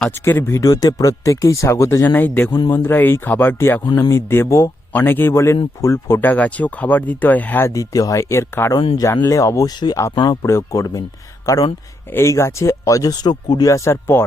আজকের ভিডিওতে প্রত্যেকেই স্বাগত জানাই। দেখুন বন্ধুরা, এই খাবারটি এখন আমি দেব। অনেকেই বলেন ফুল ফোটা গাছেও খাবার দিতে হয়। হ্যাঁ দিতে হয়। এর কারণ জানলে অবশ্যই আপনারাও প্রয়োগ করবেন। কারণ এই গাছে অজস্র কুড়ি আসার পর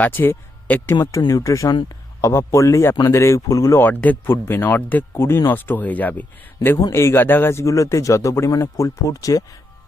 গাছে একটিমাত্র নিউট্রিশন অভাব পড়লেই আপনাদের এই ফুলগুলো অর্ধেক ফুটবে না, অর্ধেক কুড়ি নষ্ট হয়ে যাবে। দেখুন, এই গাঁদা গাছগুলোতে যত পরিমাণে ফুল ফুটছে,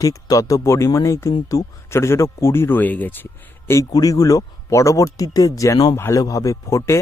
ঠিক তত পরিমাণেই কিন্তু ছোট ছোট কুড়ি রয়ে গেছে। এই কুড়িগুলো পরবর্তীতে যেন ভালোভাবে ফোটে,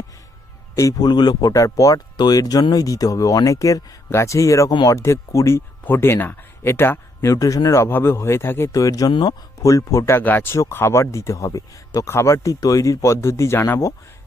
এই ফুলগুলো ফোটার পর তো এর জন্যই দিতে হবে। অনেকের গাছেই এরকম অর্ধেক কুড়ি ফোটে না। এটা নিউট্রিশনের অভাবে হয়ে থাকে, তো এর জন্য ফুল ফোটা গাছেও খাবার দিতে হবে। তো খাবারটি তৈরির পদ্ধতি জানাব।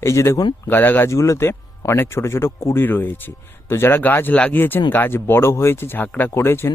এই যে দেখুন, গাঁদা গাছগুলোতে অনেক ছোট ছোট কুড়ি রয়েছে। তো যারা গাছ লাগিয়েছেন, গাছ বড় হয়েছে, ঝাঁকড়া করেছেন,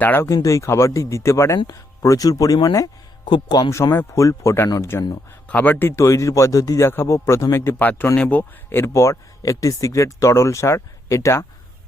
তারাও কিন্তু এই খাবারটি দিতে পারেন। প্রচুর পরিমাণে খুব কম সময়ে ফুল ফোটানোর জন্য। খাবারটি তৈরির পদ্ধতি দেখাবো। প্রথমে একটি পাত্র নেব। এরপর একটি সিক্রেট তরল সার। এটা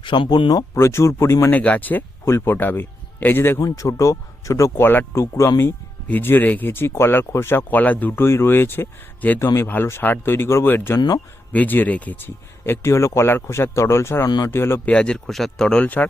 সম্পূর্ণ প্রচুর পরিমাণে গাছে ফুল ফোটাবে। এই যে দেখুন, ছোট ছোট কলার টুকরো আমি ভিজিয়ে রেখেছি। কলার খোসা, কলা দুটোই রয়েছে। যেহেতু আমি ভালো সার তৈরি করব, এর জন্য ভিজিয়ে রেখেছি। একটি হলো কলার খোসার তরল সার, অন্যটি হলো পেঁয়াজের খোসার তরল সার।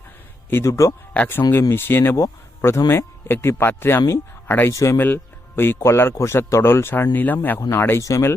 এই দুটো একসঙ্গে মিশিয়ে নেব। প্রথমে একটি পাত্রে আমি আড়াইশো এমএল ওই কলার খোসার তরল সার নিলাম। এখন আড়াইশো এমএল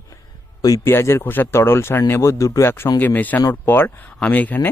ওই পেঁয়াজের খোসার তরল সার নেব। দুটো একসঙ্গে মেশানোর পর আমি এখানে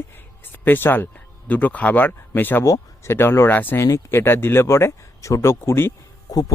স্পেশাল দুটো খাবার মেশাবো। সেটা হলো রাসায়নিক, এটা দিলে পরে ছোট কুড়ি খুব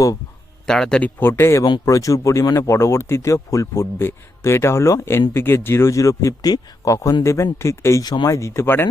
তাড়াতাড়ি ফোটে এবং প্রচুর পরিমাণে পরবর্তীতেও ফুল ফুটবে। তো এটা হলো এনপিকে জিরো জিরো ফিফটি। কখন দেবেন? ঠিক এই সময় দিতে পারেন।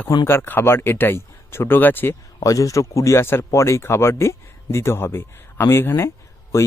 এখনকার খাবার এটাই। ছোট গাছে অজস্র কুড়ি আসার পর এই খাবারটি দিতে হবে। আমি এখানে ওই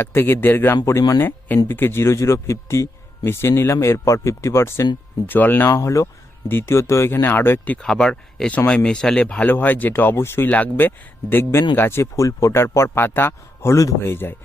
এক থেকে দেড় গ্রাম পরিমাণে এনপিকে জিরো জিরো ফিফটি মিশিয়ে নিলাম। এরপর ফিফটি পার্সেন্ট জল নেওয়া হলো। দ্বিতীয়ত এখানে আরও একটি খাবার এ সময় মেশালে ভালো হয়, যেটা অবশ্যই লাগবে। দেখবেন গাছে ফুল ফোটার পর পাতা হলুদ হয়ে যায়।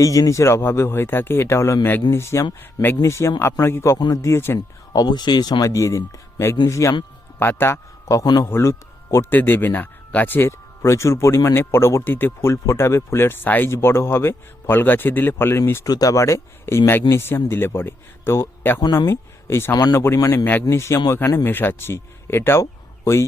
এই জিনিসের অভাবে হয়ে থাকে, এটা হলো ম্যাগনেসিয়াম। ম্যাগনেসিয়াম আপনারা কি কখনো দিয়েছেন? অবশ্যই এ সময় দিয়ে দিন। ম্যাগনেসিয়াম পাতা কখনো হলুদ করতে দেবে না। গাছের প্রচুর পরিমাণে পরবর্তীতে ফুল ফোটাবে, ফুলের সাইজ বড় হবে, ফল গাছে দিলে ফলের মিষ্টতা বাড়ে, এই ম্যাগনেসিয়াম দিলে পরে তো এখন আমি এই সামান্য পরিমাণে ম্যাগনেসিয়ামও এখানে মেশাচ্ছি। এটাও ওই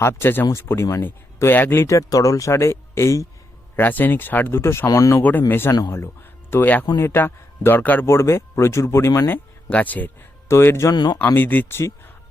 হাফ চা চামচ পরিমাণে। তো এক লিটার তরল সারে এই রাসায়নিক সার দুটো সামান্য করে মেশানো হলো। তো এখন এটা দরকার পড়বে প্রচুর পরিমাণে গাছের। তো এর জন্য আমি দিচ্ছি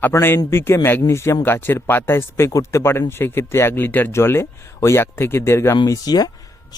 আপনারা এনপিকে ম্যাগনেশিয়াম গাছের পাতায় স্প্রে করতে পারেন, সেক্ষেত্রে এক লিটার জলে ওই এক থেকে দেড় গ্রাম মিশিয়ে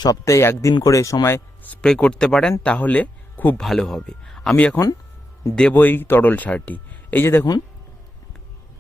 সপ্তাহে একদিন করে সময় স্প্রে করতে পারেন, তাহলে খুব ভালো হবে। আমি এখন দেব এই তরল সারটি। এই যে দেখুন,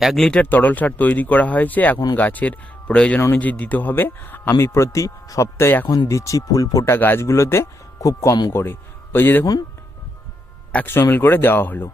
এক লিটার তরল সার তৈরি করা হয়েছে, এখন গাছের প্রয়োজন অনুযায়ী দিতে হবে। আমি প্রতি সপ্তাহে এখন দিচ্ছি ফুল ফোটা গাছগুলোতে খুব কম করে। ওই যে দেখুন, একশো এমএল করে দেওয়া হলো।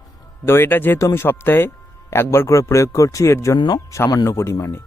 তো এটা যেহেতু আমি সপ্তাহে একবার করে প্রয়োগ করছি, এর জন্য সামান্য পরিমাণে।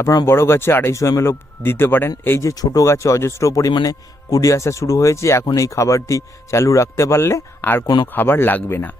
আপনারা বড় গাছে আড়াইশো এমএলও দিতে পারেন। এই যে ছোট গাছে অজস্র পরিমাণে কুড়ি আসা শুরু হয়েছে, এখন এই খাবারটি চালু রাখতে পারলে আর কোনো খাবার লাগবে না।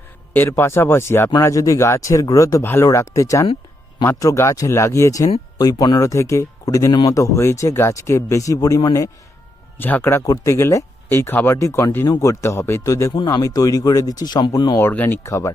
এর পাশাপাশি আপনারা যদি গাছের গ্রোথ ভালো রাখতে চান, মাত্র গাছ লাগিয়েছেন, ওই পনেরো থেকে কুড়ি দিনের মতো হয়েছে, গাছকে বেশি পরিমাণে ঝাঁকড়া করতে গেলে এই খাবারটি কন্টিনিউ করতে হবে। তো দেখুন, আমি তৈরি করে দিচ্ছি সম্পূর্ণ অর্গানিক খাবার।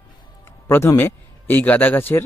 প্রথমে এই গাঁদা গাছের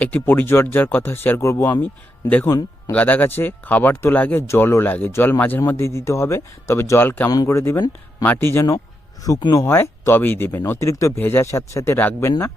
একটি পরিচর্যার কথা শেয়ার করব আমি। দেখুন, গাঁদা গাছে খাবার তো লাগে, জলও লাগে। জল মাঝের মধ্যে দিতে হবে, তবে জল কেমন করে দিবেন? মাটি যেন শুকনো হয়, তবেই দেবেন। অতিরিক্ত ভেজার সাথে সাথে রাখবেন না।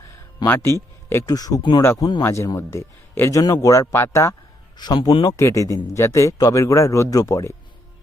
মাটি একটু শুকনো রাখুন মাঝের মধ্যে। এর জন্য গোড়ার পাতা সম্পূর্ণ কেটে দিন, যাতে টবের গোড়ায় রৌদ্র পড়ে।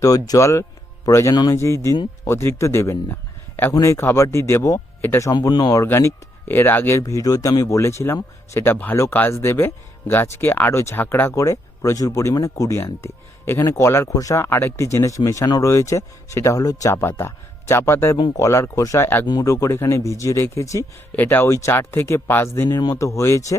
তো জল প্রয়োজন অনুযায়ী দিন, অতিরিক্ত দেবেন না। এখন এই খাবারটি দেব, এটা সম্পূর্ণ অর্গানিক এর আগের ভিডিওতে আমি বলেছিলাম, সেটা ভালো কাজ দেবে, গাছকে আরও ঝাঁকড়া করে প্রচুর পরিমাণে কুড়ি আনতে। এখানে কলার খোসা আর একটি জিনিস মেশানো রয়েছে, সেটা হলো চা পাতা। চা পাতা এবং কলার খোসা এক মুঠো করে এখানে ভিজিয়ে রেখেছি। এটা ওই চার থেকে পাঁচ দিনের মতো হয়েছে।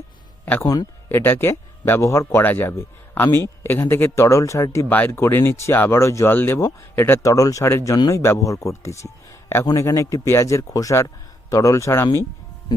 এখন এটাকে ব্যবহার করা যাবে। আমি এখান থেকে তরল সারটি বাইর করে নিচ্ছি, আবারও জল দেব। এটা তরল সারের জন্যই ব্যবহার করতেছি। এখন এখানে একটি পেঁয়াজের খোসার তরল সার আমি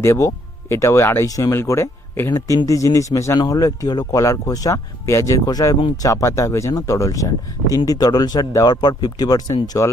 দেব। এটা ওই আড়াইশো এমএল করে। এখানে তিনটি জিনিস মেশানো হলো। একটি হলো কলার খোসা, পেঁয়াজের খোসা এবং চা পাতা ভেজানো তরল সার। তিনটি তরল সার দেওয়ার পর ফিফটি পার্সেন্ট জল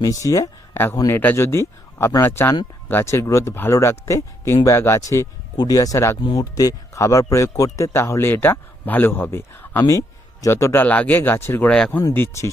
মিশিয়ে এখন এটা যদি আপনারা চান গাছের গ্রোথ ভালো রাখতে কিংবা গাছে কুড়ি আসার আগ মুহূর্তে খাবার প্রয়োগ করতে, তাহলে এটা ভালো হবে। আমি যতটা লাগে গাছের গোড়ায় এখন দিচ্ছি।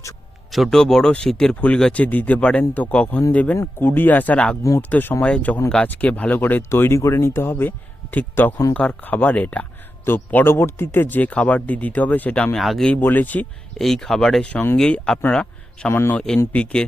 ছোট বড় শীতের ফুল গাছে দিতে পারেন। তো কখন দেবেন? কুড়ি আসার আগ মুহূর্ত সময়ে যখন গাছকে ভালো করে তৈরি করে নিতে হবে, ঠিক তখনকার খাবার এটা। তো পরবর্তীতে যে খাবারটি দিতে হবে সেটা আমি আগেই বলেছি। এই খাবারের সঙ্গেই আপনারা সামান্য এনপিকে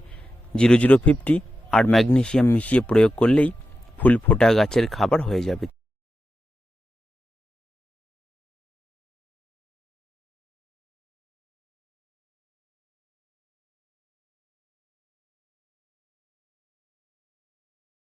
জিরো জিরো ফিফটি আর ম্যাগনেসিয়াম মিশিয়ে প্রয়োগ করলেই ফুল ফোটা গাছের খাবার হয়ে যাবে।